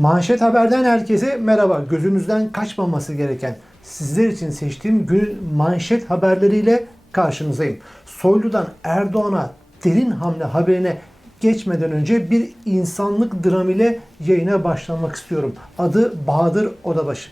Manşet Haber'den herkese merhaba. Gözünüzden kaçmaması gereken sizler için seçtiğim günün manşet haberleriyle karşınızdayım. Soylu'dan Erdoğan'a derin hamle haberine geçmeden önce bir insanlık dram ile yayına başlamak istiyorum. Adı Bahadır Odabaşı.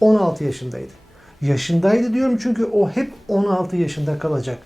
16 yaşındaydı. Yaşındaydı diyorum çünkü o hep 16 yaşında kalacak.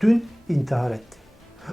Dün intihar etti.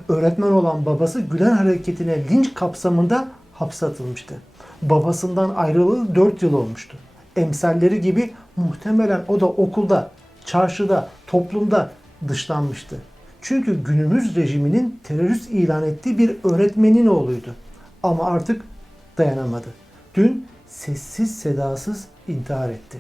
Öğretmen olan babası Gülen hareketine linç kapsamında hapse atılmıştı. Babasından ayrılalı 4 yıl olmuştu. Emsalleri gibi muhtemelen o da okulda, çarşıda, toplumda dışlanmıştı. Çünkü günümüz rejiminin terörist ilan ettiği bir öğretmenin oğluydu. Ama artık dayanamadı. Dün sessiz sedasız intihar etti.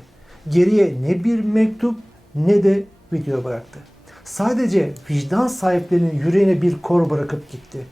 Geriye ne bir mektup ne de video bıraktı. Sadece vicdan sahiplerinin yüreğine bir kor bırakıp gitti.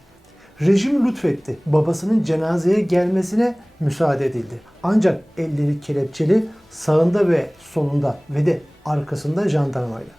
Rejim lütfetti. Babasının cenazeye gelmesine müsaade edildi. Ancak elleri kelepçeli sağında ve solunda ve de arkasında jandarmayla.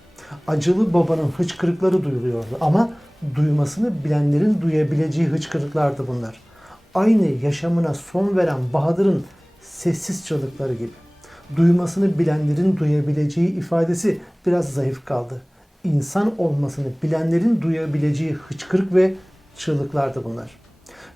Acılı babanın hıçkırıkları duyuluyordu ama duymasını bilenlerin duyabileceği hıçkırıklardı bunlar. Aynı yaşamına son veren Bahadır'ın sessiz çığlıkları gibi. Duymasını bilenlerin duyabileceği ifadesi biraz zayıf kaldı. İnsan olmasını bilenlerin duyabileceği hıçkırık ve çığlıklardı bunlar.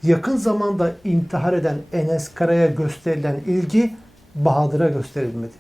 Yakın zamanda intihar eden Enes Kara'ya gösterilen ilgi Bahadır'a gösterilmedi.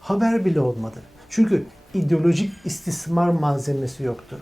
Haber bile olmadı. Çünkü ideolojik istismar malzemesi yoktu.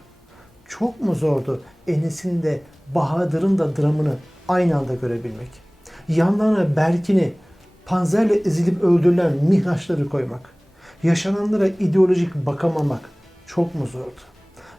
Çok mu zordu Enes'in de Bahadır'ın da dramını aynı anda görebilmek? Yanlarına Berkin'i panzerle ezilip öldürülen mihraçları koymak. Yaşananlara ideolojik bakamamak çok mu zordu?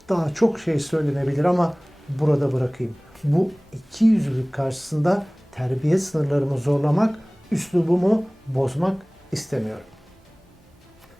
Daha çok şey söylenebilir ama burada bırakayım. Bu iki yüzlülük karşısında terbiye sınırlarımı zorlamak, üslubumu bozmak istemiyorum.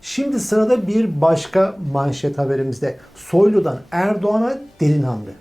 Şimdi sırada bir başka manşet haberimizde. Soylu'dan Erdoğan'a derin hamle.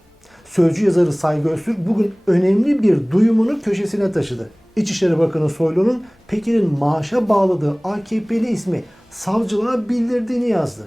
Sözcü yazarı Saygı Öztürk bugün önemli bir duyumunu köşesine taşıdı. İçişleri Bakanı Soylu'nun Pekin'in maaşa bağladığı AKP'li ismi savcılığa bildirdiğini yazdı.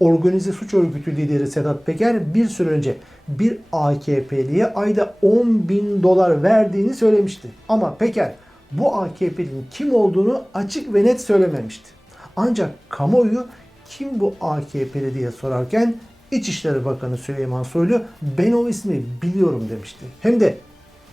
Organize suç örgütü lideri Sedat Peker bir süre önce bir AKP'liye ayda 10 bin dolar verdiğini söylemişti. Ama Peker bu AKP'nin kim olduğunu açık ve net söylememişti. Ancak kamuoyu kim bu AKP'li diye sorarken İçişleri Bakanı Süleyman Soylu ben o ismi biliyorum demişti. Hem de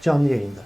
canlı yayında.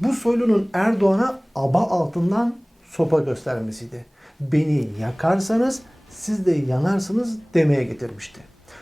Bu Soylu'nun Erdoğan'a aba altından sopa göstermesiydi. Beni yakarsanız siz de yanarsınız demeye getirmişti.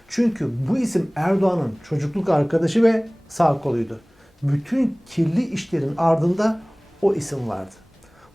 Çünkü bu isim Erdoğan'ın çocukluk arkadaşı ve sağ koluydu. Bütün kirli işlerin ardında o isim vardı.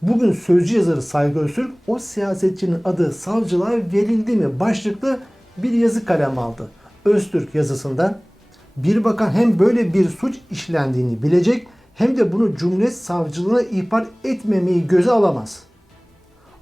Bugün sözcü yazarı Saygı Öztürk o siyasetçinin adı savcılığa verildi mi başlıklı bir yazı kalem aldı. Öztürk yazısında bir bakan hem böyle bir suç işlendiğini bilecek hem de bunu Cumhuriyet Savcılığına ihbar etmemeyi göze alamaz.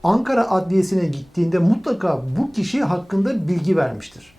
Ankara Adliyesi'ne gittiğinde mutlaka bu kişi hakkında bilgi vermiştir.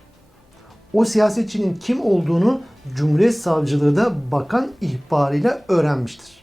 O siyasetçinin kim olduğunu Cumhuriyet Savcılığı da bakan ihbarıyla öğrenmiştir.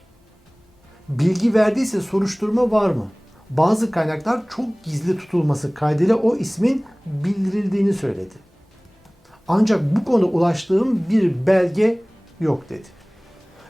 Bilgi verdiyse soruşturma var mı? Bazı kaynaklar çok gizli tutulması kaydıyla o ismin bildirildiğini söyledi. Ancak bu konuda ulaştığım bir belge yok dedi.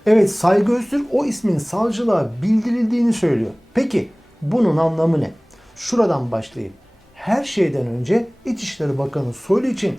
Evet Saygı Öztürk o ismin savcılığa bildirildiğini söylüyor. Peki bunun anlamı ne? Şuradan başlayayım. Her şeyden önce İçişleri Bakanı Soylu için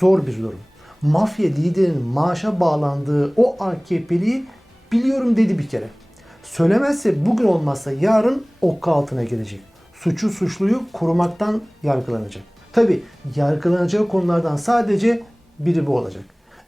zor bir durum. Mafya liderinin maaşa bağlandığı o AKP'liyi biliyorum dedi bir kere. Söylemezse bugün olmazsa yarın okka altına girecek. Suçu suçluyu korumaktan yargılanacak. Tabi yargılanacağı konulardan sadece biri bu olacak.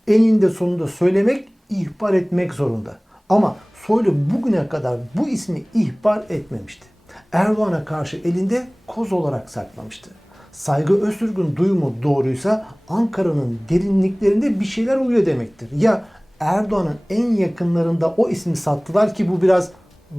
Eninde sonunda söylemek, ihbar etmek zorunda. Ama Soylu bugüne kadar bu ismi ihbar etmemişti. Erdoğan'a karşı elinde koz olarak saklamıştı. Saygı Öztürk'ün duyumu doğruysa Ankara'nın derinliklerinde bir şeyler oluyor demektir. Ya Erdoğan'ın en yakınlarında o ismi sattılar ki bu biraz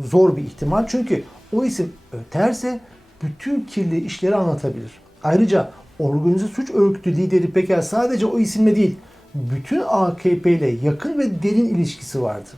zor bir ihtimal. Çünkü o isim öterse bütün kirli işleri anlatabilir. Ayrıca organize suç örgütü lideri Peker sadece o isimle değil, bütün AKP ile yakın ve derin ilişkisi vardı.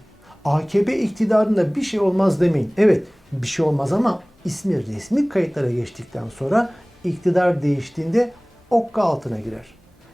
AKP iktidarında bir şey olmaz demeyin. Evet bir şey olmaz ama ismi resmi kayıtlara geçtikten sonra iktidar değiştiğinde okka altına girer.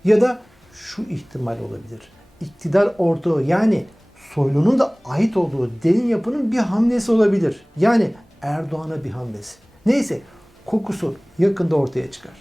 Ya da şu ihtimal olabilir. İktidar ortağı yani Soylu'nun da ait olduğu derin yapının bir hamlesi olabilir. Yani Erdoğan'a bir hamlesi. Neyse kokusu yakında ortaya çıkar.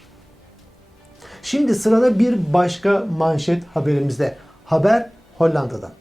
Şimdi sırada bir başka manşet haberimizde. Haber Hollanda'dan.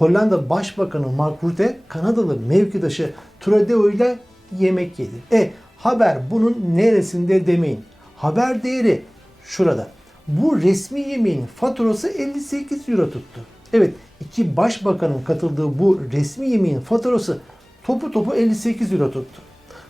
Hollanda Başbakanı Mark Rutte Kanadalı mevkidaşı Trudeau ile yemek yedi. E haber bunun neresinde demeyin. Haber değeri şurada. Bu resmi yemeğin faturası 58 euro tuttu. Evet iki başbakanın katıldığı bu resmi yemeğin faturası topu topu 58 euro tuttu.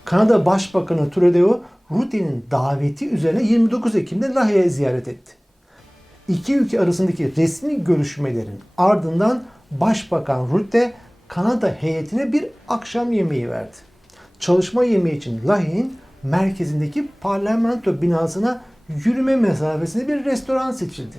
Kanada Başbakanı Trudeau Rutte'nin daveti üzerine 29 Ekim'de Lahey'e ziyaret etti. İki ülke arasındaki resmi görüşmelerin ardından Başbakan Rutte Kanada heyetine bir akşam yemeği verdi. Çalışma yemeği için Lahey'in merkezindeki parlamento binasına yürüme mesafesinde bir restoran seçildi.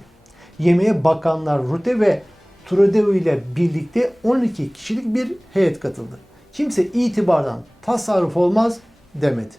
Yemeğe bakanlar Rutte ve Trudeau ile birlikte 12 kişilik bir heyet katıldı. Kimse itibardan tasarruf olmaz demedi.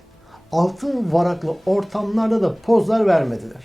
Altın varaklı ortamlarda da pozlar vermediler.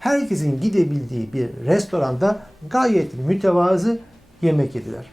Herkesin gidebildiği bir restoranda gayet mütevazı yemek yediler.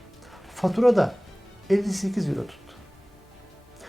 Fatura da 58 euro tuttu.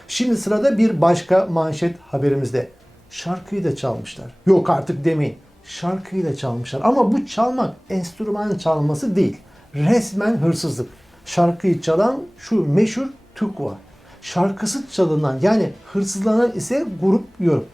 Şimdi sırada bir başka manşet haberimizde. Şarkıyı da çalmışlar. Yok artık demeyin. Şarkıyı da çalmışlar. Ama bu çalmak enstrüman çalması değil. Resmen hırsızlık. Şarkıyı çalan şu meşhur Tukva. Şarkısı çalınan yani hırsızlanan ise grup yorum.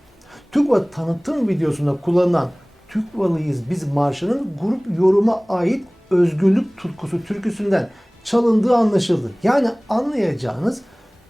Tukva tanıtım videosunda kullanılan Tukvalıyız biz marşının grup yoruma ait özgürlük tutkusu türküsünden çalındığı anlaşıldı. Yani anlayacağınız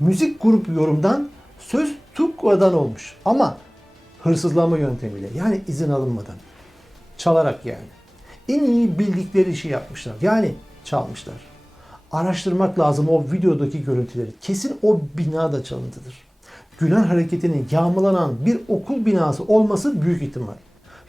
müzik grup yorumdan söz Tukva'dan olmuş. Ama hırsızlama yöntemiyle yani izin alınmadan. Çalarak yani. En iyi bildikleri işi yapmışlar. Yani çalmışlar. Araştırmak lazım o videodaki görüntüleri. Kesin o bina da çalıntıdır. Gülen hareketinin yağmalanan bir okul binası olması büyük ihtimal.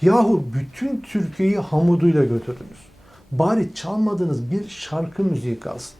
Yahu bütün Türkiye'yi hamuduyla götürdünüz. Bari çalmadığınız bir şarkı müziği kalsın.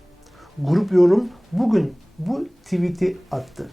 Grup yorum bugün bu tweet'i attı.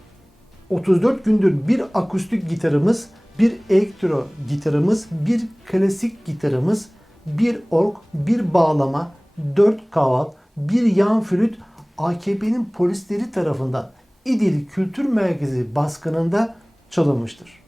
34 gündür bir akustik gitarımız, bir elektro gitarımız, bir klasik gitarımız, bir org, bir bağlama, 4 kaval, bir yan flüt AKP'nin polisleri tarafından İdil Kültür Merkezi baskınında çalınmıştır.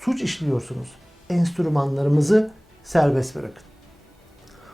Suç işliyorsunuz. Enstrümanlarımızı serbest bırakın.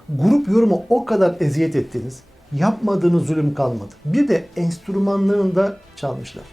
Grup yorumu o kadar eziyet ettiniz. Yapmadığınız zulüm kalmadı. Bir de enstrümanlarını da çalmışlar.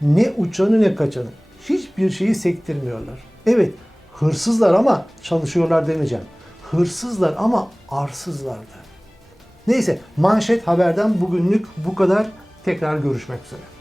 Ne uçanı ne kaçanı. Hiçbir şeyi sektirmiyorlar. Evet hırsızlar ama çalışıyorlar demeyeceğim. Hırsızlar ama arsızlar da. Neyse manşet haberden bugünlük bu kadar. Tekrar görüşmek üzere.